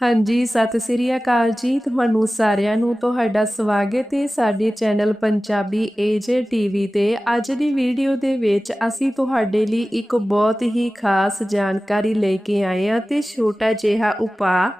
ਹਾਂਜੀ, ਸਤਿ ਸ੍ਰੀ ਅਕਾਲ ਜੀ। ਤੁਹਾਨੂੰ ਸਾਰਿਆਂ ਨੂੰ ਤੁਹਾਡਾ ਸਵਾਗਤ ਹੈ ਸਾਡੇ ਚੈਨਲ ਪੰਜਾਬੀ ਏਜੇ ਟੀਵੀ ਤੇ। ਅੱਜ ਦੀ ਵੀਡੀਓ ਦੇ ਵਿੱਚ ਅਸੀਂ ਤੁਹਾਡੇ ਲਈ ਇੱਕ ਬਹੁਤ ਹੀ ਖਾਸ ਜਾਣਕਾਰੀ ਲੈ ਕੇ ਆਏ ਹਾਂ ਤੇ ਛੋਟਾ ਜਿਹਾ ਉਪਾਅ।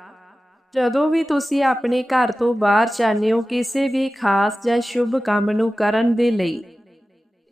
ਜਦੋਂ ਵੀ ਤੁਸੀਂ ਆਪਣੇ ਘਰ ਤੋਂ ਬਾਹਰ ਜਾਂਦੇ ਹੋ ਕਿਸੇ ਵੀ ਖਾਸ ਜਾਂ ਸ਼ੁਭ ਕੰਮ ਨੂੰ ਕਰਨ ਦੇ ਲਈ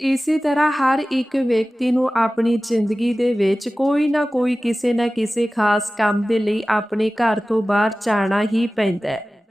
ਇਸੇ ਤਰ੍ਹਾਂ ਹਰ ਇੱਕ ਵਿਅਕਤੀ ਨੂੰ ਆਪਣੀ ਜ਼ਿੰਦਗੀ ਦੇ ਵਿੱਚ ਕੋਈ ਨਾ ਕੋਈ ਕਿਸੇ ਨਾ ਕਿਸੇ ਖਾਸ ਕੰਮ ਦੇ ਲਈ ਆਪਣੇ ਘਰ ਤੋਂ ਬਾਹਰ ਜਾਣਾ ਹੀ ਪੈਂਦਾ ਹੈ।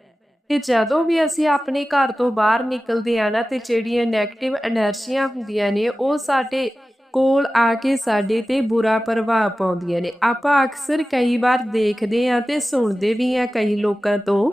ਤੇ ਜਦੋਂ ਵੀ ਅਸੀਂ ਆਪਣੇ ਘਰ ਤੋਂ ਬਾਹਰ ਨਿਕਲਦੇ ਆ ਨਾ, ਤੇ ਜਿਹੜੀਆਂ ਨੈਗੇਟਿਵ એનર્ਜੀਆਂ ਹੁੰਦੀਆਂ ਨੇ, ਉਹ ਸਾਡੇ ਕੋਲ ਆ ਕੇ ਸਾਡੇ ਤੇ ਬੁਰਾ ਪ੍ਰਭਾਵ ਪਾਉਂਦੀਆਂ ਨੇ। ਆਪਾਂ ਅਕਸਰ ਕਈ ਵਾਰ ਦੇਖਦੇ ਆ ਤੇ ਸੁਣਦੇ ਵੀ ਆ ਕਈ ਲੋਕਾਂ ਤੋਂ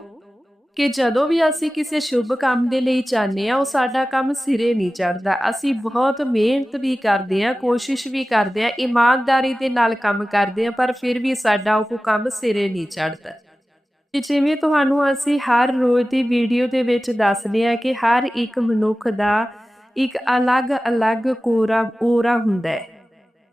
ਕਿ ਜਦੋਂ ਵੀ ਅਸੀਂ ਕਿਸੇ ਸ਼ੁਭ ਕੰਮ ਦੇ ਲਈ ਚਾਹਨੇ ਆ ਉਹ ਸਾਡਾ ਕੰਮ ਸਿਰੇ ਨਹੀਂ ਚੜਦਾ ਅਸੀਂ ਬਹੁਤ ਮਿਹਨਤ ਵੀ ਕਰਦੇ ਆ ਕੋਸ਼ਿਸ਼ ਵੀ ਕਰਦੇ ਆ ਇਮਾਨਦਾਰੀ ਦੇ ਨਾਲ ਕੰਮ ਕਰਦੇ ਆ ਪਰ ਫਿਰ ਵੀ ਸਾਡਾ ਉਹ ਕੰਮ ਸਿਰੇ ਨਹੀਂ ਚੜਦਾ ਤੇ ਜਿਵੇਂ ਤੁਹਾਨੂੰ ਅਸੀਂ ਹਰ ਰੋਜ਼ ਦੀ ਵੀਡੀਓ ਦੇ ਵਿੱਚ ਦੱਸਦੇ ਆ ਕਿ ਹਰ ਇੱਕ ਮਨੁੱਖ ਦਾ ਇੱਕ ਅਲੱਗ-ਅਲੱਗ ਕੋਰਾ ਔਰਾ ਹੁੰਦਾ ਹੈ।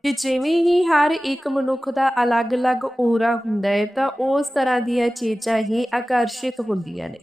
ਤੇ ਜਿਵੇਂ ਹੀ ਹਰ ਇੱਕ ਮਨੁੱਖ ਦਾ ਅਲੱਗ-ਅਲੱਗ ਔਰਾ ਹੁੰਦਾ ਹੈ, ਤਾਂ ਉਸ ਤਰ੍ਹਾਂ ਦੀਆਂ ਚੀਜ਼ਾਂ ਹੀ ਆਕਰਸ਼ਿਤ ਹੁੰਦੀਆਂ ਨੇ।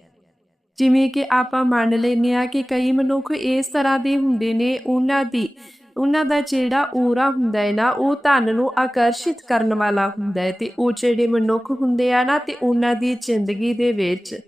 ਜਿਵੇਂ ਕਿ ਆਪਾਂ ਮੰਨ ਲੈਂਦੇ ਆ ਕਿ ਕਈ ਮਨੁੱਖ ਇਸ ਤਰ੍ਹਾਂ ਦੇ ਹੁੰਦੇ ਨੇ, ਉਹਨਾਂ ਦੀ, ਉਹਨਾਂ ਦਾ ਜਿਹੜਾ ਔਰਾ ਹੁੰਦਾ ਹੈ ਨਾ, ਉਹ ਧਨ ਨੂੰ ਆਕਰਸ਼ਿਤ ਕਰਨ ਵਾਲਾ ਹੁੰਦਾ ਹੈ ਤੇ ਉਹ ਜਿਹੜੇ ਮਨੁੱਖ ਹੁੰਦੇ ਆ ਨਾ, ਤੇ ਉਹਨਾਂ ਦੀ ਜ਼ਿੰਦਗੀ ਦੇ ਵਿੱਚ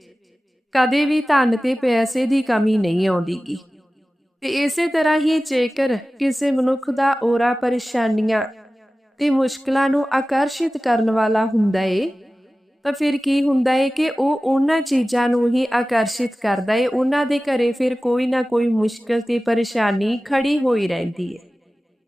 ਕਦੇ ਵੀ ਧਨ ਤੇ ਪੈਸੇ ਦੀ ਕਮੀ ਨਹੀਂ ਆਉਂਦੀਗੀ। ਤੇ ਇਸੇ ਤਰ੍ਹਾਂ ਹੀ ਜੇਕਰ ਕਿਸੇ ਮਨੁੱਖ ਦਾ ਔਰਾ ਪਰੇਸ਼ਾਨੀਆਂ ਤੇ ਮੁਸ਼ਕਲਾਂ ਨੂੰ ਆਕਰਸ਼ਿਤ ਕਰਨ ਵਾਲਾ ਹੁੰਦਾ ਏ, ਤਾਂ ਫਿਰ ਕੀ ਹੁੰਦਾ ਏ ਕਿ ਉਹ ਉਹਨਾਂ ਚੀਜ਼ਾਂ ਨੂੰ ਹੀ ਆਕਰਸ਼ਿਤ ਕਰਦਾ ਏ, ਉਹਨਾਂ ਦੇ ਘਰੇ ਫਿਰ ਕੋਈ ਨਾ ਕੋਈ ਮੁਸ਼ਕਲ ਤੇ ਪਰੇਸ਼ਾਨੀ ਖੜੀ ਹੋਈ ਰਹਿੰਦੀ ਏ।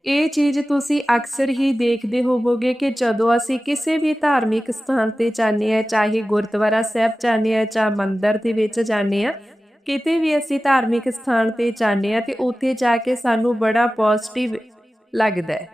ਇਹ ਚੀਜ਼ ਤੁਸੀਂ ਅਕਸਰ ਹੀ ਦੇਖਦੇ ਹੋਵੋਗੇ ਕਿ ਜਦੋਂ ਅਸੀਂ ਕਿਸੇ ਵੀ ਧਾਰਮਿਕ ਸਥਾਨ ਤੇ ਜਾਂਦੇ ਆ ਚਾਹੇ ਗੁਰਦੁਆਰਾ ਸਾਹਿਬ ਜਾਂਦੇ ਆ ਜਾਂ ਮੰਦਿਰ ਦੇ ਵਿੱਚ ਜਾਂਦੇ ਆ ਕਿਤੇ ਵੀ ਅਸੀਂ ਧਾਰਮਿਕ ਸਥਾਨ ਤੇ ਜਾਂਦੇ ਆ ਤੇ ਉੱਥੇ ਜਾ ਕੇ ਸਾਨੂੰ ਬੜਾ ਪੋਜ਼ਿਟਿਵ ਲੱਗਦਾ ਹੈ।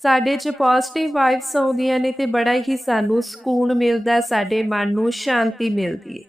ਸਾਡੇ 'ਚ ਪੋਜ਼ਿਟਿਵ ਵਾਈਬਸ ਆਉਂਦੀਆਂ ਨੇ ਤੇ ਬੜਾ ਹੀ ਸਾਨੂੰ ਸਕੂਨ ਮਿਲਦਾ ਸਾਡੇ ਮਨ ਨੂੰ ਸ਼ਾਂਤੀ ਮਿਲਦੀ ਹੈ।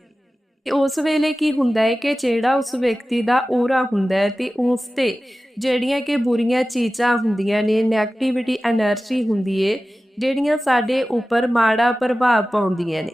ਤੇ ਉਸ ਵੇਲੇ ਕੀ ਹੁੰਦਾ ਹੈ ਕਿ ਜਿਹੜਾ ਉਸ ਵਿਅਕਤੀ ਦਾ ਔਰਾ ਹੁੰਦਾ ਹੈ ਤੇ ਉਸ ਤੇ ਜਿਹੜੀਆਂ ਕਿ ਬੁਰੀਆਂ ਚੀਜ਼ਾਂ ਹੁੰਦੀਆਂ ਨੇ 네ਗੇਟਿਵਿਟੀ એનર્ਜੀ ਹੁੰਦੀ ਹੈ, ਜਿਹੜੀਆਂ ਸਾਡੇ ਉੱਪਰ ਮਾੜਾ ਪ੍ਰਭਾਵ ਪਾਉਂਦੀਆਂ ਨੇ।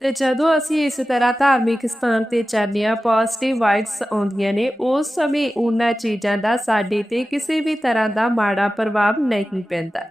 ਤੇ ਜਦੋਂ ਅਸੀਂ ਇਸ ਤਰ੍ਹਾਂ ਧਾਰਮਿਕ ਸਥਾਨ ਤੇ ਜਾਂਦੇ ਆ ਪੋਜ਼ਿਟਿਵ ਵਾਈਬਸ ਆਉਂਦੀਆਂ ਨੇ, ਉਸ ਸਮੇਂ ਉਹਨਾਂ ਚੀਜ਼ਾਂ ਦਾ ਸਾਡੇ ਤੇ ਕਿਸੇ ਵੀ ਤਰ੍ਹਾਂ ਦਾ ਮਾੜਾ ਪ੍ਰਭਾਵ ਨਹੀਂ ਪੈਂਦਾ।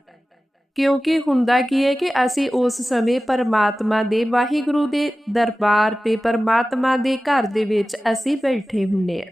ਕਿਉਂਕਿ ਹੁੰਦਾ ਕੀ ਹੈ ਕਿ ਅਸੀਂ ਉਸ ਸਮੇਂ ਪਰਮਾਤਮਾ ਦੇ, ਵਾਹਿਗੁਰੂ ਦੇ ਦਰਬਾਰ ਤੇ, ਪਰਮਾਤਮਾ ਦੇ ਘਰ ਦੇ ਵਿੱਚ ਅਸੀਂ ਬੈਠੇ ਹੁੰਨੇ ਆ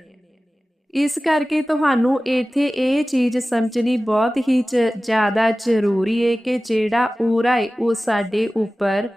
ਇਸ ਕਰਕੇ ਤੁਹਾਨੂੰ ਇੱਥੇ ਇਹ ਚੀਜ਼ ਸਮਝਣੀ ਬਹੁਤ ਹੀ ਜ਼ਿਆਦਾ ਜ਼ਰੂਰੀ ਹੈ ਕਿ ਜਿਹੜਾ ਊਰਾ ਹੈ, ਉਹ ਸਾਡੇ ਉੱਪਰ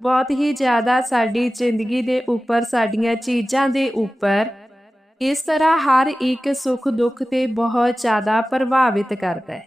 ਬਹੁਤ ਹੀ ਜ਼ਿਆਦਾ ਸਾਡੀ ਜ਼ਿੰਦਗੀ ਦੇ ਉੱਪਰ, ਸਾਡੀਆਂ ਚੀਜ਼ਾਂ ਦੇ ਉੱਪਰ ਇਸ ਤਰ੍ਹਾਂ ਹਰ ਇੱਕ ਸੁੱਖ ਦੁੱਖ ਤੇ ਬਹੁਤ ਜ਼ਿਆਦਾ ਪ੍ਰਭਾਵਿਤ ਕਰਦਾ ਹੈ।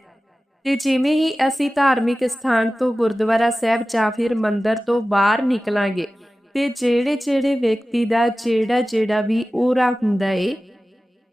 ਤੇ ਜਿਵੇਂ ਹੀ ਅਸੀਂ ਧਾਰਮਿਕ ਸਥਾਨ ਤੋਂ ਗੁਰਦੁਆਰਾ ਸਾਹਿਬ ਜਾਂ ਫਿਰ ਮੰਦਿਰ ਤੋਂ ਬਾਹਰ ਨਿਕਲਾਂਗੇ ਤੇ ਜਿਹੜੇ ਜਿਹੜੇ ਵਿਅਕਤੀ ਦਾ ਜਿਹੜਾ ਜਿਹੜਾ ਵੀ ਔਰਾ ਹੁੰਦਾ ਏ,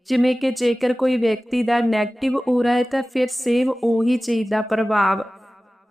ਜਿਵੇਂ ਕਿ ਜੇਕਰ ਕੋਈ ਵਿਅਕਤੀ ਦਾ 네ਗੇਟਿਵ ਔਰਾ ਹੈ ਤਾਂ ਫਿਰ ਸੇਮ ਉਹੀ ਚੀਜ਼ ਦਾ ਪ੍ਰਭਾਵ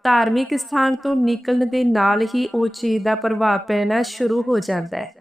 ਧਾਰਮਿਕ ਸਥਾਨ ਤੋਂ ਨਿਕਲਣ ਦੇ ਨਾਲ ਹੀ ਉਹ ਚੀਜ਼ ਦਾ ਪ੍ਰਭਾਵ ਪੈਣਾ ਸ਼ੁਰੂ ਹੋ ਜਾਂਦਾ ਹੈ।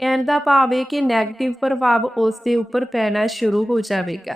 ਕਹਿਣ ਦਾ ਭਾਵ ਹੈ ਕਿ 네ਗੇਟਿਵ ਪ੍ਰਭਾਵ ਉਸ ਦੇ ਉੱਪਰ ਪੈਣਾ ਸ਼ੁਰੂ ਹੋ ਜਾਵੇਗਾ।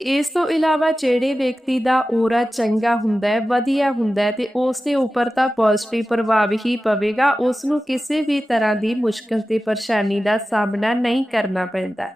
ਇਸ ਤੋਂ ਇਲਾਵਾ ਜਿਹੜੇ ਵਿਅਕਤੀ ਦਾ ਔਰਾ ਚੰਗਾ ਹੁੰਦਾ ਹੈ, ਵਧੀਆ ਹੁੰਦਾ ਹੈ ਤੇ ਉਸ ਦੇ ਉੱਪਰ ਤਾਂ ਪੋਜ਼ਿਟਿਵ ਪ੍ਰਭਾਵ ਹੀ ਪਵੇਗਾ, ਉਸ ਨੂੰ ਕਿਸੇ ਵੀ ਤਰ੍ਹਾਂ ਦੀ ਮੁਸ਼ਕਲ ਤੇ ਪਰੇਸ਼ਾਨੀ ਦਾ ਸਾਹਮਣਾ ਨਹੀਂ ਕਰਨਾ ਪੈਂਦਾ।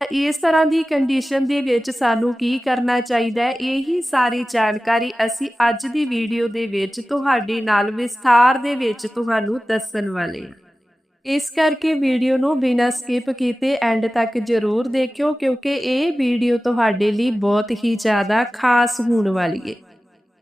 ਇਸ ਤਰ੍ਹਾਂ ਦੀ ਕੰਡੀਸ਼ਨ ਦੇ ਵਿੱਚ ਸਾਨੂੰ ਕੀ ਕਰਨਾ ਚਾਹੀਦਾ ਹੈ? ਇਹੀ ਸਾਰੀ ਜਾਣਕਾਰੀ ਅਸੀਂ ਅੱਜ ਦੀ ਵੀਡੀਓ ਦੇ ਵਿੱਚ ਤੁਹਾਡੇ ਨਾਲ ਵਿਸਥਾਰ ਦੇ ਵਿੱਚ ਤੁਹਾਨੂੰ ਦੱਸਣ ਵਾਲੇ ਹਾਂ। ਇਸ ਕਰਕੇ ਵੀਡੀਓ ਨੂੰ ਬਿਨਾਂ ਸਕਿਪ ਕੀਤੇ ਐਂਡ ਤੱਕ ਜ਼ਰੂਰ ਦੇਖਿਓ, ਕਿਉਂਕਿ ਇਹ ਵੀਡੀਓ ਤੁਹਾਡੇ ਲਈ ਬਹੁਤ ਹੀ ਜ਼ਿਆਦਾ ਖਾਸ ਹੋਣ ਵਾਲੀ ਹੈ।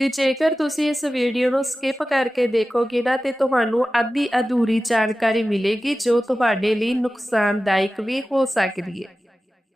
ਤੇ ਜੇਕਰ ਤੁਸੀਂ ਇਸ ਵੀਡੀਓ ਨੂੰ ਸਕਿਪ ਕਰਕੇ ਦੇਖੋਗੇ ਨਾ, ਤੇ ਤੁਹਾਨੂੰ ਅੱਧੀ ਅਧੂਰੀ ਜਾਣਕਾਰੀ ਮਿਲੇਗੀ, ਜੋ ਤੁਹਾਡੇ ਲਈ ਨੁਕਸਾਨਦਾਇਕ ਵੀ ਹੋ ਸਕਦੀ ਹੈ।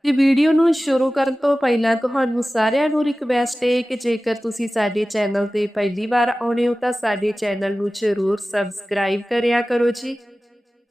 ਤੇ ਵੀਡੀਓ ਨੂੰ ਸ਼ੁਰੂ ਕਰਨ ਤੋਂ ਪਹਿਲਾਂ ਤੁਹਾਨੂੰ ਸਾਰਿਆਂ ਨੂੰ ਰਿਕਵੈਸਟ ਹੈ ਕਿ ਜੇਕਰ ਤੁਸੀਂ ਸਾਡੇ ਚੈਨਲ ਤੇ ਪਹਿਲੀ ਵਾਰ ਆਉਣੇ ਹੋ ਤਾਂ ਸਾਡੇ ਚੈਨਲ ਨੂੰ ਜ਼ਰੂਰ ਸਬਸਕ੍ਰਾਈਬ ਕਰਿਆ ਕਰੋ ਜੀ।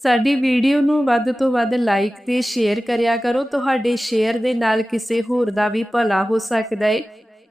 ਸਾਡੀ ਵੀਡੀਓ ਨੂੰ ਵੱਧ ਤੋਂ ਵੱਧ ਲਾਈਕ ਤੇ ਸ਼ੇਅਰ ਕਰਿਆ ਕਰੋ। ਤੁਹਾਡੇ ਸ਼ੇਅਰ ਦੇ ਨਾਲ ਕਿਸੇ ਹੋਰ ਦਾ ਵੀ ਭਲਾ ਹੋ ਸਕਦਾ ਹੈ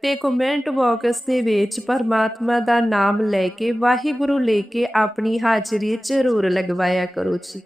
ਤੇ ਕਮੈਂਟ ਬਾਕਸ ਦੇ ਵਿੱਚ ਪਰਮਾਤਮਾ ਦਾ ਨਾਮ ਲੈ ਕੇ ਵਾਹਿਗੁਰੂ ਲੈ ਕੇ ਆਪਣੀ ਹਾਜ਼ਰੀ ਜ਼ਰੂਰ ਲਗਵਾਇਆ ਕਰੋ ਜੀ।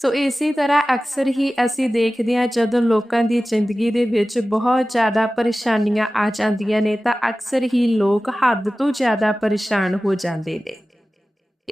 ਸੋ ਇਸੇ ਤਰ੍ਹਾਂ ਅਕਸਰ ਹੀ ਅਸੀਂ ਦੇਖਦੇ ਹਾਂ ਜਦੋਂ ਲੋਕਾਂ ਦੀ ਜ਼ਿੰਦਗੀ ਦੇ ਵਿੱਚ ਬਹੁਤ ਜ਼ਿਆਦਾ ਪਰੇਸ਼ਾਨੀਆਂ ਆ ਜਾਂਦੀਆਂ ਨੇ ਤਾਂ ਅਕਸਰ ਹੀ ਲੋਕ ਹੱਦ ਤੋਂ ਜ਼ਿਆਦਾ ਪਰੇਸ਼ਾਨ ਹੋ ਜਾਂਦੇ ਨੇ।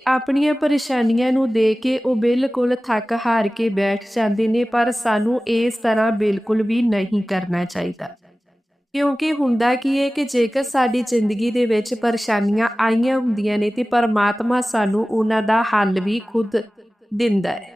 ਆਪਣੀਆਂ ਪਰੇਸ਼ਾਨੀਆਂ ਨੂੰ ਦੇਖ ਕੇ ਉਹ ਬਿਲਕੁਲ ਥੱਕ ਹਾਰ ਕੇ ਬੈਠ ਜਾਂਦੇ ਨੇ ਪਰ ਸਾਨੂੰ ਇਸ ਤਰ੍ਹਾਂ ਬਿਲਕੁਲ ਵੀ ਨਹੀਂ ਕਰਨਾ ਚਾਹੀਦਾ। ਕਿਉਂਕਿ ਹੁੰਦਾ ਕੀ ਹੈ ਕਿ ਜੇਕਰ ਸਾਡੀ ਜ਼ਿੰਦਗੀ ਦੇ ਵਿੱਚ ਪਰੇਸ਼ਾਨੀਆਂ ਆਈਆਂ ਹੁੰਦੀਆਂ ਨੇ ਤੇ ਪਰਮਾਤਮਾ ਸਾਨੂੰ ਉਹਨਾਂ ਦਾ ਹੱਲ ਵੀ ਖੁਦ ਦਿੰਦਾ ਹੈ।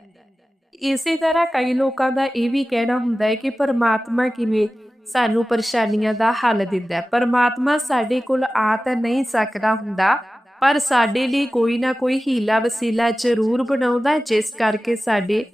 ਇਸੇ ਤਰ੍ਹਾਂ ਕਈ ਲੋਕਾਂ ਦਾ ਇਹ ਵੀ ਕਹਿਣਾ ਹੁੰਦਾ ਹੈ ਕਿ ਪਰਮਾਤਮਾ ਕਿਵੇਂ ਸਾਨੂੰ ਪਰੇਸ਼ਾਨੀਆਂ ਦਾ ਹੱਲ ਦਿੰਦਾ ਹੈ। ਪਰਮਾਤਮਾ ਸਾਡੇ ਕੋਲ ਆ ਤਾਂ ਨਹੀਂ ਸਕਦਾ ਹੁੰਦਾ, ਪਰ ਸਾਡੇ ਲਈ ਕੋਈ ਨਾ ਕੋਈ ਹੀਲਾ ਵਸੀਲਾ ਜ਼ਰੂਰ ਬਣਾਉਂਦਾ ਜਿਸ ਕਰਕੇ ਸਾਡੇ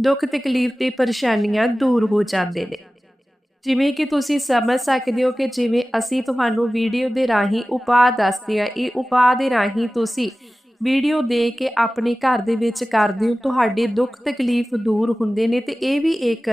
ਦੁੱਖ ਤਕਲੀਫ ਤੇ ਪਰੇਸ਼ਾਨੀਆਂ ਦੂਰ ਹੋ ਜਾਂਦੇ ਨੇ। ਜਿਵੇਂ ਕਿ ਤੁਸੀਂ ਸਮਝ ਸਕਦੇ ਹੋ ਕਿ ਜਿਵੇਂ ਅਸੀਂ ਤੁਹਾਨੂੰ ਵੀਡੀਓ ਦੇ ਰਾਹੀਂ ਉਪਾਅ ਦੱਸਦੇ ਆ ਇਹ ਉਪਾਅ ਦੇ ਰਾਹੀਂ ਤੁਸੀਂ ਵੀਡੀਓ ਦੇ ਕੇ ਆਪਣੇ ਘਰ ਦੇ ਵਿੱਚ ਕਰਦੇ ਹੋ, ਤੁਹਾਡੇ ਦੁੱਖ ਤਕਲੀਫ ਦੂਰ ਹੁੰਦੇ ਨੇ ਤੇ ਇਹ ਵੀ ਇੱਕ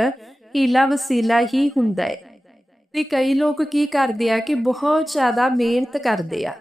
ਹੀਲਾ ਵਸੀਲਾ ਹੀ ਹੁੰਦਾ ਹੈ। ਤੇ ਕਈ ਲੋਕ ਕੀ ਕਰਦੇ ਆ ਕਿ ਬਹੁਤ ਜ਼ਿਆਦਾ ਮਿਹਨਤ ਕਰਦੇ ਆ।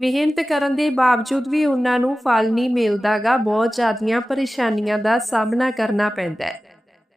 ਮਿਹਨਤ ਕਰਨ ਦੇ ਬਾਵਜੂਦ ਵੀ ਉਹਨਾਂ ਨੂੰ ਫਲ ਨਹੀਂ ਮਿਲਦਾਗਾ, ਬਹੁਤ ਜ਼ਿਆਦੀਆਂ ਪਰੇਸ਼ਾਨੀਆਂ ਦਾ ਸਾਹਮਣਾ ਕਰਨਾ ਪੈਂਦਾ ਹੈ।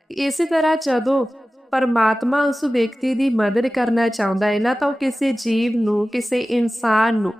ਇਸੇ ਤਰ੍ਹਾਂ ਜਦੋਂ ਪਰਮਾਤਮਾ ਉਸ ਵਿਅਕਤੀ ਦੀ ਮਦਦ ਕਰਨਾ ਚਾਹੁੰਦਾ ਹੈ ਨਾ, ਤਾਂ ਉਹ ਕਿਸੇ ਜੀਵ ਨੂੰ, ਕਿਸੇ ਇਨਸਾਨ ਨੂੰ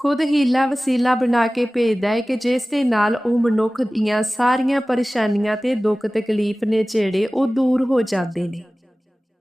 ਖੁਦ ਹੀਲਾ ਵਸੀਲਾ ਬਣਾ ਕੇ ਭੇਜਦਾ ਹੈ ਕਿ ਜਿਸ ਦੇ ਨਾਲ ਉਹ ਮਨੁੱਖ ਦੀਆਂ ਸਾਰੀਆਂ ਪਰੇਸ਼ਾਨੀਆਂ ਤੇ ਦੁੱਖ ਤਕਲੀਫ ਨੇ ਜਿਹੜੇ ਉਹ ਦੂਰ ਹੋ ਜਾਂਦੇ ਨੇ।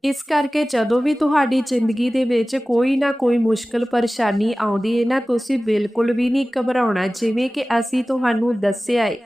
ਇਸ ਕਰਕੇ ਜਦੋਂ ਵੀ ਤੁਹਾਡੀ ਜ਼ਿੰਦਗੀ ਦੇ ਵਿੱਚ ਕੋਈ ਨਾ ਕੋਈ ਮੁਸ਼ਕਲ ਪਰੇਸ਼ਾਨੀ ਆਉਂਦੀ ਹੈ ਨਾ, ਤੁਸੀਂ ਬਿਲਕੁਲ ਵੀ ਨਹੀਂ ਘਬਰਾਉਣਾ। ਜਿਵੇਂ ਕਿ ਅਸੀਂ ਤੁਹਾਨੂੰ ਦੱਸਿਆ ਹੈ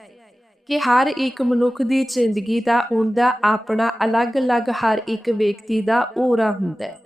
ਕਿ ਹਰ ਇੱਕ ਮਨੁੱਖ ਦੀ ਜ਼ਿੰਦਗੀ ਦਾ ਉਹਦਾ ਆਪਣਾ ਅਲੱਗ-ਅਲੱਗ ਹਰ ਇੱਕ ਵਿਅਕਤੀ ਦਾ ਔਰਾ ਹੁੰਦਾ ਹੈ।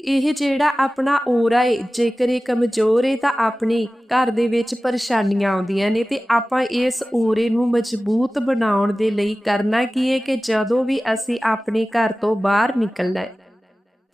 ਇਹ ਜਿਹੜਾ ਆਪਣਾ ਔਰਾ ਹੈ ਜੇਕਰ ਇਹ ਕਮਜ਼ੋਰ ਏ ਤਾਂ ਆਪਣੇ ਘਰ ਦੇ ਵਿੱਚ ਪਰੇਸ਼ਾਨੀਆਂ ਆਉਂਦੀਆਂ ਨੇ ਤੇ ਆਪਾਂ ਇਸ ਔਰੇ ਨੂੰ ਮਜ਼ਬੂਤ ਬਣਾਉਣ ਦੇ ਲਈ ਕਰਨਾ ਕੀ ਹੈ ਕਿ ਜਦੋਂ ਵੀ ਅਸੀਂ ਆਪਣੇ ਘਰ ਤੋਂ ਬਾਹਰ ਨਿਕਲਣਾ ਹੈ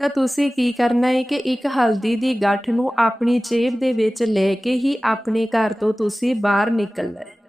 ਤਾਂ ਤੁਸੀਂ ਕੀ ਕਰਨਾ ਹੈ ਕਿ ਇੱਕ ਹਲਦੀ ਦੀ ਗੱਠ ਨੂੰ ਆਪਣੀ ਜੇਬ ਦੇ ਵਿੱਚ ਲੈ ਕੇ ਹੀ ਆਪਣੇ ਘਰ ਤੋਂ ਤੁਸੀਂ ਬਾਹਰ ਨਿਕਲਣਾ ਹੈ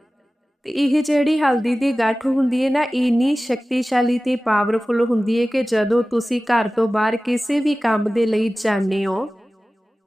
ਤੇ ਇਹ ਜਿਹੜੀ ਹਲਦੀ ਦੀ ਗੱਠ ਹੁੰਦੀ ਹੈ ਨਾ, ਇੰਨੀ ਸ਼ਕਤੀਸ਼ਾਲੀ ਤੇ ਪਾਵਰਫੁਲ ਹੁੰਦੀ ਹੈ ਕਿ ਜਦੋਂ ਤੁਸੀਂ ਘਰ ਤੋਂ ਬਾਹਰ ਕਿਸੇ ਵੀ ਕੰਮ ਦੇ ਲਈ ਜਾਂਦੇ ਹੋ,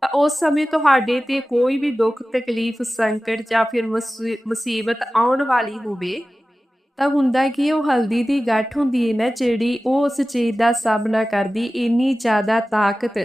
ਤਾਂ ਉਸ ਸਮੇਂ ਤੁਹਾਡੇ ਤੇ ਕੋਈ ਵੀ ਦੁੱਖ, ਤਕਲੀਫ, ਸੰਕਟ ਜਾਂ ਫਿਰ ਮੁਸੀਬਤ ਆਉਣ ਵਾਲੀ ਹੋਵੇ, ਤਾਂ ਹੁੰਦਾ ਕਿ ਉਹ ਹਲਦੀ ਦੀ ਗੱਠ ਹੁੰਦੀ ਹੈ ਨਾ, ਜਿਹੜੀ ਉਹ ਉਸ ਚੀਜ਼ ਦਾ ਸਾਹਮਣਾ ਕਰਦੀ, ਇੰਨੀ ਜ਼ਿਆਦਾ ਤਾਕਤ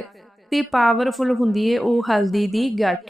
ਤੇ ਪਾਵਰਫੁਲ ਹੁੰਦੀ ਹੈ ਉਹ ਹਲਦੀ ਦੀ ਗੱਠ।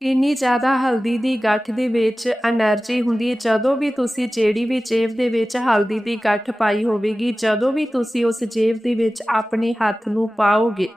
ਇੰਨੀ ਜ਼ਿਆਦਾ ਹਲਦੀ ਦੀ ਗੱਠ ਦੇ ਵਿੱਚ એનર્ਜੀ ਹੁੰਦੀ ਹੈ, ਜਦੋਂ ਵੀ ਤੁਸੀਂ ਜਿਹੜੀ ਵੀ ਜੇਬ ਦੇ ਵਿੱਚ ਹਲਦੀ ਦੀ ਗੱਠ ਪਾਈ ਹੋਵੇਗੀ, ਜਦੋਂ ਵੀ ਤੁਸੀਂ ਉਸ ਜੇਬ ਦੇ ਵਿੱਚ ਆਪਣੇ ਹੱਥ ਨੂੰ ਪਾਓਗੇ,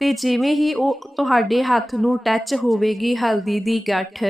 ਤੇ ਜਿਵੇਂ ਹੀ ਉਹ ਤੁਹਾਡੇ ਹੱਥ ਨੂੰ ਟੱਚ ਹੋਵੇਗੀ ਹਲਦੀ ਦੀ ਗੱਠ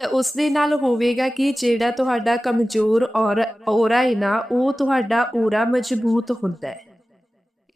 ਉਸ ਦੇ ਨਾਲ ਹੋਵੇਗਾ ਕਿ ਜਿਹੜਾ ਤੁਹਾਡਾ ਕਮਜ਼ੋਰ ਔਰ ਔਰਾ ਹੈ ਨਾ, ਉਹ ਤੁਹਾਡਾ ਔਰਾ ਮਜ਼ਬੂਤ ਹੁੰਦਾ ਹੈ।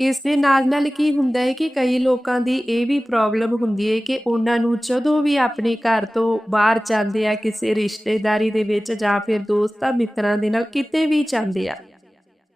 ਇਸ ਦੇ ਨਾਲ ਨਾਲ ਕੀ ਹੁੰਦਾ ਹੈ ਕਿ ਕਈ ਲੋਕਾਂ ਦੀ ਇਹ ਵੀ ਪ੍ਰੋਬਲਮ ਹੁੰਦੀ ਹੈ ਕਿ ਉਹਨਾਂ ਨੂੰ ਜਦੋਂ ਵੀ ਆਪਣੇ ਘਰ ਤੋਂ ਬਾਹਰ ਜਾਂਦੇ ਆ, ਕਿਸੇ ਰਿਸ਼ਤੇਦਾਰੀ ਦੇ ਵਿੱਚ ਜਾਂ ਫਿਰ ਦੋਸਤਾਂ, ਮਿੱਤਰਾਂ ਦੇ ਨਾਲ ਕਿਤੇ ਵੀ ਜਾਂਦੇ ਆ,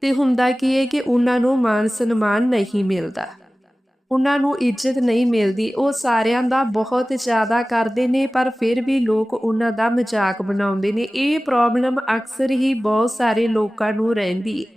ਤੇ ਹੁੰਦਾ ਕੀ ਹੈ ਕਿ ਉਹਨਾਂ ਨੂੰ ਮਾਨ ਸਨਮਾਨ ਨਹੀਂ ਮਿਲਦਾ। ਉਹਨਾਂ ਨੂੰ ਇੱਜ਼ਤ ਨਹੀਂ ਮਿਲਦੀ। ਉਹ ਸਾਰਿਆਂ ਦਾ ਬਹੁਤ ਜ਼ਿਆਦਾ ਕਰਦੇ ਨੇ, ਪਰ ਫਿਰ ਵੀ ਲੋਕ ਉਹਨਾਂ ਦਾ ਮਜ਼ਾਕ ਬਣਾਉਂਦੇ ਨੇ। ਇਹ ਪ੍ਰੋਬਲਮ ਅਕਸਰ ਹੀ ਬਹੁਤ ਸਾਰੇ ਲੋਕਾਂ ਨੂੰ ਰਹਿੰਦੀ ਹੈ।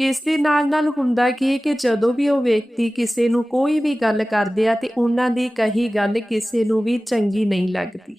ਇਸ ਦੇ ਨਾਲ ਨਾਲ ਹੁੰਦਾ ਕੀ ਹੈ ਕਿ ਜਦੋਂ ਵੀ ਉਹ ਵਿਅਕਤੀ ਕਿਸੇ ਨੂੰ ਕੋਈ ਵੀ ਗੱਲ ਕਰਦੇ ਆ ਤੇ ਉਹਨਾਂ ਦੀ ਕਹੀ ਗੱਲ ਕਿਸੇ ਨੂੰ ਵੀ ਚੰਗੀ ਨਹੀਂ ਲੱਗਦੀ।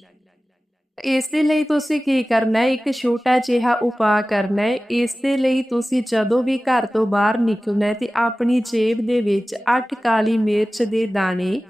ਇਸ ਦੇ ਲਈ ਤੁਸੀਂ ਕੀ ਕਰਨਾ ਹੈ? ਇੱਕ ਛੋਟਾ ਜਿਹਾ ਉਪਾਅ ਕਰਨਾ ਹੈ। ਇਸ ਦੇ ਲਈ ਤੁਸੀਂ ਜਦੋਂ ਵੀ ਘਰ ਤੋਂ ਬਾਹਰ ਨਿਕਲਣਾ ਹੈ ਤੇ ਆਪਣੀ ਜੇਬ ਦੇ ਵਿੱਚ 8 ਕਾਲੀ ਮਿਰਚ ਦੇ ਦਾਣੇ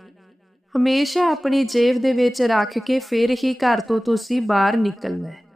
ਹਮੇਸ਼ਾ ਆਪਣੀ ਜੇਬ ਦੇ ਵਿੱਚ ਰੱਖ ਕੇ ਫਿਰ ਹੀ ਘਰ ਤੋਂ ਤੁਸੀਂ ਬਾਹਰ ਨਿਕਲਣਾ ਹੈ।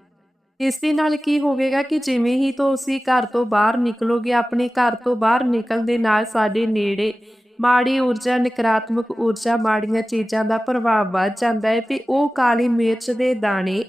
ਇਸ ਦੇ ਨਾਲ ਕੀ ਹੋਵੇਗਾ ਕਿ ਜਿਵੇਂ ਹੀ ਤੁਸੀਂ ਘਰ ਤੋਂ ਬਾਹਰ ਨਿਕਲੋਗੇ, ਆਪਣੇ ਘਰ ਤੋਂ ਬਾਹਰ ਨਿਕਲਣ ਦੇ ਨਾਲ ਸਾਡੇ ਨੇੜੇ ਮਾੜੀ ਊਰਜਾ, ਨਕਾਰਾਤਮਕ ਊਰਜਾ, ਮਾੜੀਆਂ ਚੀਜ਼ਾਂ ਦਾ ਪ੍ਰਭਾਵ ਵੱਧ ਜਾਂਦਾ ਹੈ ਤੇ ਉਹ ਕਾਲੀ ਮਿਰਚ ਦੇ ਦਾਣੇ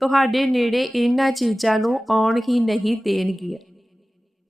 ਤੁਹਾਡੇ ਨੇੜੇ ਇਹਨਾਂ ਚੀਜ਼ਾਂ ਨੂੰ ਆਉਣ ਹੀ ਨਹੀਂ ਦੇਣਗੀਆਂ।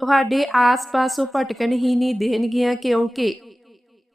ਤੁਹਾਡੇ ਆਸ-ਪਾਸ ਉਹ ਭਟਕਣ ਹੀ ਨਹੀਂ ਦੇਣਗੀਆਂ ਕਿਉਂਕਿ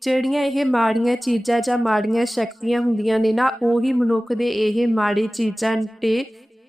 ਜਿਹੜੀਆਂ ਇਹ ਮਾੜੀਆਂ ਚੀਜ਼ਾਂ ਜਾਂ ਮਾੜੀਆਂ ਸ਼ਕਤੀਆਂ ਹੁੰਦੀਆਂ ਨੇ ਨਾ, ਉਹੀ ਮਨੁੱਖ ਦੇ ਇਹ ਮਾੜੀ ਚੀਜ਼ਾਂ ਤੇ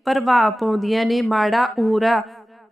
ਪ੍ਰਭਾਵ ਪਾਉਂਦੀਆਂ ਨੇ, ਮਾੜਾ ਊਰਾ,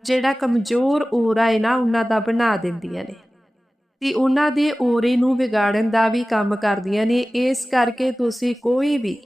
ਜਿਹੜਾ ਕਮਜ਼ੋਰ ਊਰਾ ਹੈ ਨਾ, ਉਹਨਾਂ ਦਾ ਬਣਾ ਦਿੰਦੀਆਂ ਨੇ। ਤੇ ਉਹਨਾਂ ਦੇ ਊਰੇ ਨੂੰ ਵਿਗਾੜਨ ਦਾ ਵੀ ਕੰਮ ਕਰਦੀਆਂ ਨੇ। ਇਸ ਕਰਕੇ ਤੁਸੀਂ ਕੋਈ ਵੀ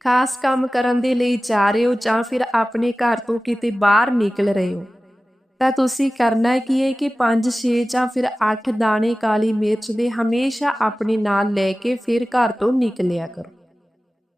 ਖਾਸ ਕੰਮ ਕਰਨ ਦੇ ਲਈ ਜਾ ਰਹੇ ਹੋ ਜਾਂ ਫਿਰ ਆਪਣੇ ਘਰ ਤੋਂ ਕਿਤੇ ਬਾਹਰ ਨਿਕਲ ਰਹੇ ਹੋ, ਤਾਂ ਤੁਸੀਂ ਕਰਨਾ ਕੀ ਹੈ ਕਿ 5 6 ਜਾਂ ਫਿਰ 8 ਦਾਣੇ ਕਾਲੀ ਮਿਰਚ ਦੇ ਹਮੇਸ਼ਾ ਆਪਣੇ ਨਾਲ ਲੈ ਕੇ ਫਿਰ ਘਰ ਤੋਂ ਨਿਕਲਿਆ ਕਰੋ।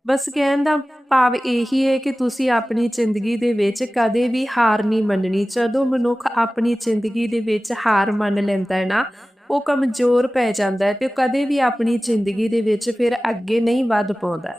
ਬਸ ਕਹਿਣ ਦਾ ਭਾਵ ਇਹੀ ਹੈ ਕਿ ਤੁਸੀਂ ਆਪਣੀ ਜ਼ਿੰਦਗੀ ਦੇ ਵਿੱਚ ਕਦੇ ਵੀ ਹਾਰ ਨਹੀਂ ਮੰਨਣੀ। ਜਦੋਂ ਮਨੁੱਖ ਆਪਣੀ ਜ਼ਿੰਦਗੀ ਦੇ ਵਿੱਚ ਹਾਰ ਮੰਨ ਲੈਂਦਾ ਹੈ ਨਾ, ਉਹ ਕਮਜ਼ੋਰ ਪੈ ਜਾਂਦਾ ਹੈ ਤੇ ਕਦੇ ਵੀ ਆਪਣੀ ਜ਼ਿੰਦਗੀ ਦੇ ਵਿੱਚ ਫਿਰ ਅੱਗੇ ਨਹੀਂ ਵੱਧ ਪਾਉਂਦਾ।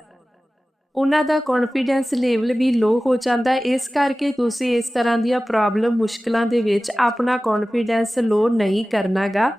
ਉਹਨਾਂ ਦਾ ਕੌਨਫੀਡੈਂਸ ਲੈਵਲ ਵੀ ਲੋ ਹੋ ਜਾਂਦਾ ਹੈ। ਇਸ ਕਰਕੇ ਤੁਸੀਂ ਇਸ ਤਰ੍ਹਾਂ ਦੀਆਂ ਪ੍ਰੋਬਲਮ ਮੁਸ਼ਕਲਾਂ ਦੇ ਵਿੱਚ ਆਪਣਾ ਕੌਨਫੀਡੈਂਸ ਲੋ ਨਹੀਂ ਕਰਨਾਗਾ।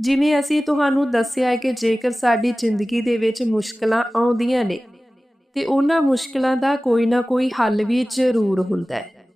ਜਿਵੇਂ ਅਸੀਂ ਤੁਹਾਨੂੰ ਦੱਸਿਆ ਕਿ ਜੇਕਰ ਸਾਡੀ ਜ਼ਿੰਦਗੀ ਦੇ ਵਿੱਚ ਮੁਸ਼ਕਲਾਂ ਆਉਂਦੀਆਂ ਨੇ ਤੇ ਉਹਨਾਂ ਮੁਸ਼ਕਲਾਂ ਦਾ ਕੋਈ ਨਾ ਕੋਈ ਹੱਲ ਵੀ ਜ਼ਰੂਰ ਹੁੰਦਾ ਹੈ।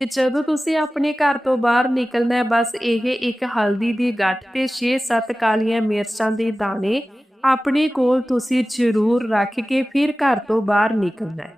ਤੇ ਜਦੋਂ ਤੁਸੀਂ ਆਪਣੇ ਘਰ ਤੋਂ ਬਾਹਰ ਨਿਕਲਣਾ ਹੈ, ਬਸ ਇਹ ਇੱਕ ਹਲਦੀ ਦੀ ਗੱਠ ਤੇ 6-7 ਕਾਲੀਆਂ ਮਿਰਚਾਂ ਦੇ ਦਾਣੇ ਆਪਣੇ ਕੋਲ ਤੁਸੀਂ ਜ਼ਰੂਰ ਰੱਖ ਕੇ ਫਿਰ ਘਰ ਤੋਂ ਬਾਹਰ ਨਿਕਲਣਾ ਹੈ।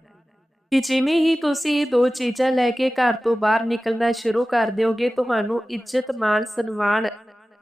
ਕਿ ਜਿਵੇਂ ਹੀ ਤੁਸੀਂ ਇਹ ਦੋ ਚੀਜ਼ਾਂ ਲੈ ਕੇ ਘਰ ਤੋਂ ਬਾਹਰ ਨਿਕਲਣਾ ਸ਼ੁਰੂ ਕਰ ਦਿਓਗੇ, ਤੁਹਾਨੂੰ ਇੱਜ਼ਤ, ਮਾਣ, ਸਨਮਾਨ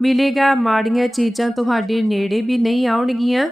ਮਿਲੇਗਾ। ਮਾੜੀਆਂ ਚੀਜ਼ਾਂ ਤੁਹਾਡੇ ਨੇੜੇ ਵੀ ਨਹੀਂ ਆਉਣਗੀਆਂ।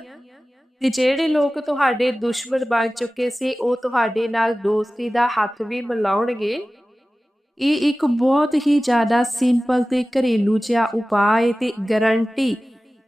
ਤੇ ਜਿਹੜੇ ਲੋਕ ਤੁਹਾਡੇ ਦੁਸ਼ਮਣ ਬਣ ਚੁੱਕੇ ਸੀ, ਉਹ ਤੁਹਾਡੇ ਨਾਲ ਦੋਸਤੀ ਦਾ ਹੱਥ ਵੀ ਮਿਲਾਉਣਗੇ। ਇਹ ਇੱਕ ਬਹੁਤ ਹੀ ਜ਼ਿਆਦਾ ਸਿੰਪਲ ਤੇ ਘਰੇਲੂ ਜਿਹਾ ਉਪਾਅ ਹੈ ਤੇ ਗਾਰੰਟੀ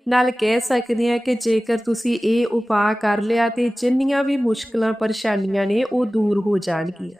ਨਾਲ ਕਹਿ ਸਕਦੇ ਹਾਂ ਕਿ ਜੇਕਰ ਤੁਸੀਂ ਇਹ ਉਪਾਅ ਕਰ ਲਿਆ ਤੇ ਜਿੰਨੀਆਂ ਵੀ ਮੁਸ਼ਕਲਾਂ ਪਰੇਸ਼ਾਨੀਆਂ ਨੇ, ਉਹ ਦੂਰ ਹੋ ਜਾਣਗੀਆਂ।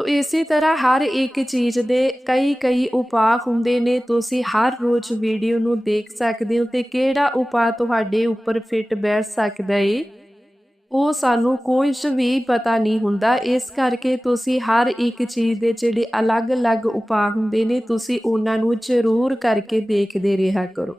ਤੋ ਇਸੇ ਤਰ੍ਹਾਂ ਹਰ ਇੱਕ ਚੀਜ਼ ਦੇ ਕਈ ਕਈ ਉਪਾਅ ਹੁੰਦੇ ਨੇ। ਤੁਸੀਂ ਹਰ ਰੋਜ਼ ਵੀਡੀਓ ਨੂੰ ਦੇਖ ਸਕਦੇ ਹੋ ਤੇ ਕਿਹੜਾ ਉਪਾਅ ਤੁਹਾਡੇ ਉੱਪਰ ਫਿੱਟ ਬੈਠ ਸਕਦਾ ਏ, ਉਹ ਸਾਨੂੰ ਕੁਝ ਵੀ ਪਤਾ ਨਹੀਂ ਹੁੰਦਾ। ਇਸ ਕਰਕੇ ਤੁਸੀਂ ਹਰ ਇੱਕ ਚੀਜ਼ ਦੇ ਜਿਹੜੇ ਅਲੱਗ-ਅਲੱਗ ਉਪਾਅ ਹੁੰਦੇ ਨੇ, ਤੁਸੀਂ ਉਹਨਾਂ ਨੂੰ ਜ਼ਰੂਰ ਕਰਕੇ ਦੇਖਦੇ ਰਿਹਾ ਕਰੋ।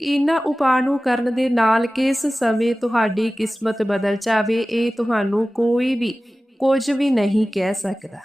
ਇਹਨਾਂ ਉਪਾਅ ਨੂੰ ਕਰਨ ਦੇ ਨਾਲ ਕਿਸ ਸਮੇਂ ਤੁਹਾਡੀ ਕਿਸਮਤ ਬਦਲ ਜਾਵੇ, ਇਹ ਤੁਹਾਨੂੰ ਕੋਈ ਵੀ ਕੁਝ ਵੀ ਨਹੀਂ ਕਹਿ ਸਕਦਾ।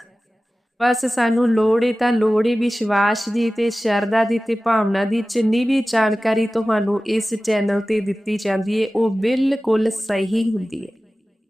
ਬਸ ਸਾਨੂੰ ਲੋੜ ਏ ਤਾਂ ਲੋੜ ਏ ਵਿਸ਼ਵਾਸ ਦੀ ਤੇ ਸ਼ਰਧਾ ਦੀ ਤੇ ਭਾਵਨਾ ਦੀ ਜਿੰਨੀ ਵੀ ਜਾਣਕਾਰੀ ਤੁਹਾਨੂੰ ਇਸ ਚੈਨਲ ਤੇ ਦਿੱਤੀ ਜਾਂਦੀ ਹੈ ਉਹ ਬਿਲਕੁਲ ਸਹੀ ਹੁੰਦੀ ਹੈ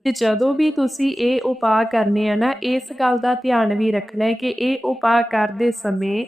ਤੇ ਜਦੋਂ ਵੀ ਤੁਸੀਂ ਇਹ ਉਪਾਅ ਕਰਨੇ ਆ ਨਾ, ਇਸ ਗੱਲ ਦਾ ਧਿਆਨ ਵੀ ਰੱਖਣਾ ਹੈ ਕਿ ਇਹ ਉਪਾਅ ਕਰਦੇ ਸਮੇਂ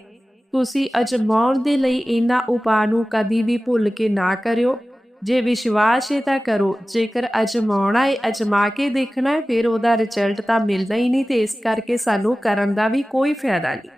ਤੁਸੀਂ ਅਜਮਾਉਣ ਦੇ ਲਈ ਇਹਨਾਂ ਉਪਾਅ ਨੂੰ ਕਦੀ ਵੀ ਭੁੱਲ ਕੇ ਨਾ ਕਰਿਓ। ਜੇ ਵਿਸ਼ਵਾਸ ਹੈ ਤਾਂ ਕਰੋ, ਜੇਕਰ ਅਜਮਾਉਣਾ ਹੈ, ਅਜਮਾ ਕੇ ਦੇਖਣਾ ਹੈ, ਫਿਰ ਉਹਦਾ ਰਿਜ਼ਲਟ ਤਾਂ ਮਿਲਦਾ ਹੀ ਨਹੀਂ ਤੇ ਇਸ ਕਰਕੇ ਸਾਨੂੰ ਕਰਨ ਦਾ ਵੀ ਕੋਈ ਫਾਇਦਾ ਨਹੀਂ।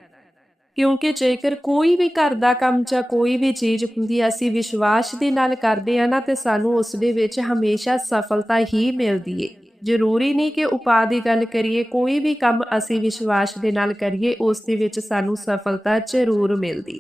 ਕਿਉਂਕਿ ਜੇਕਰ ਕੋਈ ਵੀ ਘਰ ਦਾ ਕੰਮ ਜਾਂ ਕੋਈ ਵੀ ਚੀਜ਼ ਹੁੰਦੀ ਅਸੀਂ ਵਿਸ਼ਵਾਸ ਦੇ ਨਾਲ ਕਰਦੇ ਆ ਨਾ, ਤੇ ਸਾਨੂੰ ਉਸ ਦੇ ਵਿੱਚ ਹਮੇਸ਼ਾ ਸਫਲਤਾ ਹੀ ਮਿਲਦੀ ਏ ਜ਼ਰੂਰੀ ਨਹੀਂ ਕਿ ਉਪਾਅ ਦੀ ਗੱਲ ਕਰੀਏ, ਕੋਈ ਵੀ ਕੰਮ ਅਸੀਂ ਵਿਸ਼ਵਾਸ ਦੇ ਨਾਲ ਕਰੀਏ, ਉਸ ਦੇ ਵਿੱਚ ਸਾਨੂੰ ਸਫਲਤਾ ਜ਼ਰੂਰ ਮਿਲਦੀ।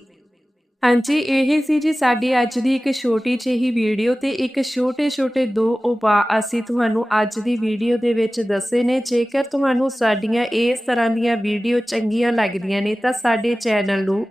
ਹਾਂਜੀ, ਇਹ ਸੀ ਜੀ ਸਾਡੀ ਅੱਜ ਦੀ ਇੱਕ ਛੋਟੀ ਜਿਹੀ ਵੀਡੀਓ ਤੇ ਇੱਕ ਛੋਟੇ-ਛੋਟੇ ਦੋ ਉਪਾਅ ਅਸੀਂ ਤੁਹਾਨੂੰ ਅੱਜ ਦੀ ਵੀਡੀਓ ਦੇ ਵਿੱਚ ਦੱਸੇ ਨੇ। ਜੇਕਰ ਤੁਹਾਨੂੰ ਸਾਡੀਆਂ ਇਸ ਤਰ੍ਹਾਂ ਦੀਆਂ ਵੀਡੀਓ ਚੰਗੀਆਂ ਲੱਗਦੀਆਂ ਨੇ ਤਾਂ ਸਾਡੇ ਚੈਨਲ ਨੂੰ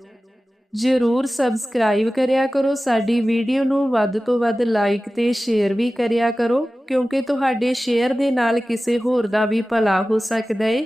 ਜ਼ਰੂਰ ਸਬਸਕ੍ਰਾਈਬ ਕਰਿਆ ਕਰੋ। ਸਾਡੀ ਵੀਡੀਓ ਨੂੰ ਵੱਧ ਤੋਂ ਵੱਧ ਲਾਈਕ ਤੇ ਸ਼ੇਅਰ ਵੀ ਕਰਿਆ ਕਰੋ, ਕਿਉਂਕਿ ਤੁਹਾਡੇ ਸ਼ੇਅਰ ਦੇ ਨਾਲ ਕਿਸੇ ਹੋਰ ਦਾ ਵੀ ਭਲਾ ਹੋ ਸਕਦਾ ਹੈ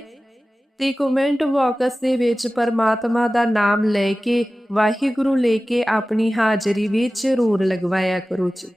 ਤੇ ਕਮੈਂਟ ਬਾਕਸ ਦੇ ਵਿੱਚ ਪਰਮਾਤਮਾ ਦਾ ਨਾਮ ਲੈ ਕੇ, ਵਾਹਿਗੁਰੂ ਲੈ ਕੇ ਆਪਣੀ ਹਾਜ਼ਰੀ ਵਿੱਚ ਜ਼ਰੂਰ ਲਗਵਾਇਆ ਕਰੋ ਜੀ।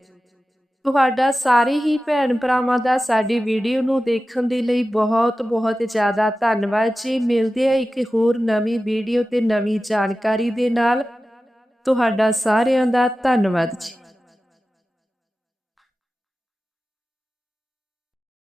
ਤੁਹਾਡਾ ਸਾਰੇ ਹੀ ਭੈਣ ਭਰਾਵਾਂ ਦਾ ਸਾਡੀ ਵੀਡੀਓ ਨੂੰ ਦੇਖਣ ਦੇ ਲਈ ਬਹੁਤ ਬਹੁਤ ਜ਼ਿਆਦਾ ਧੰਨਵਾਦ ਜੀ। ਮਿਲਦੇ ਆ ਇੱਕ ਹੋਰ ਨਵੀਂ ਵੀਡੀਓ ਤੇ ਨਵੀਂ ਜਾਣਕਾਰੀ ਦੇ ਨਾਲ। ਤੁਹਾਡਾ ਸਾਰਿਆਂ ਦਾ ਧੰਨਵਾਦ ਜੀ।